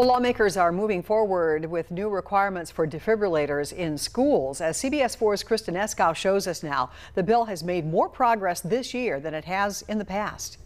Well, lawmakers are moving forward with new requirements for defibrillators in schools. As CBS 4's Kristen Eskow shows us now, the bill has made more progress this year than it has in the past.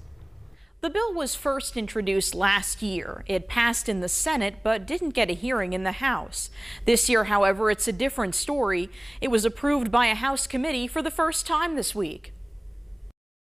The bill was first introduced last year. It passed in the Senate but didn't get a hearing in the House. This year, however, it's a different story. It was approved by a House committee for the first time this week.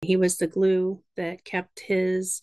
He was the glue that kept his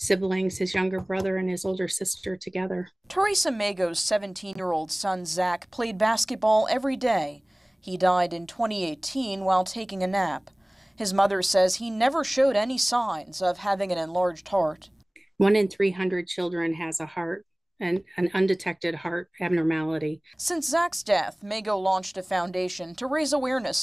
siblings, his younger brother and his older sister together. Teresa Mago's 17 year old son, Zach, played basketball every day. He died in 2018 while taking a nap. His mother says he never showed any signs of having an enlarged heart. One in 300 children has a heart and an undetected heart abnormality. Since Zach's death, Mago launched a foundation to raise awareness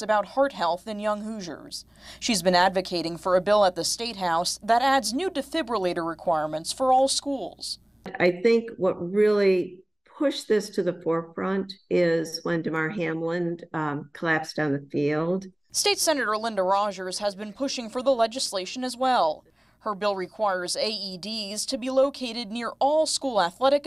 about heart health in young Hoosiers. She's been advocating for a bill at the State House that adds new defibrillator requirements for all schools. I think what really pushed this to the forefront is when Damar Hamlin um, collapsed on the field. State Senator Linda Rogers has been pushing for the legislation as well. Her bill requires AEDs to be located near all school athletic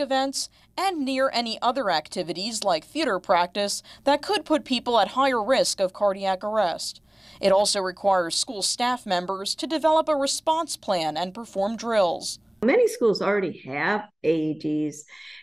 events and near any other activities like theater practice that could put people at higher risk of cardiac arrest. It also requires school staff members to develop a response plan and perform drills. Many schools already have AEDs,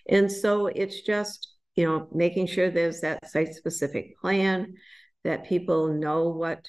and so it's just, you know, making sure there's that site specific plan, that people know what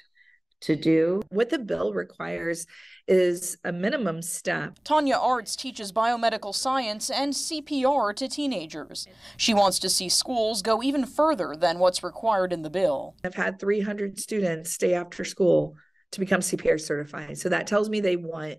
to do. What the bill requires is a minimum step. Tanya Arts teaches biomedical science and CPR to teenagers. She wants to see schools go even further than what's required in the bill. I've had 300 students stay after school to become CPR certified. So that tells me they want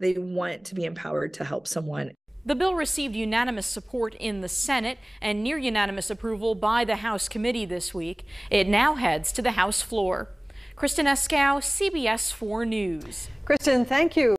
they want to be empowered to help someone. The bill received unanimous support in the Senate and near unanimous approval by the House committee this week. It now heads to the House floor. Kristen Eskow, CBS 4 News. Kristen, thank you.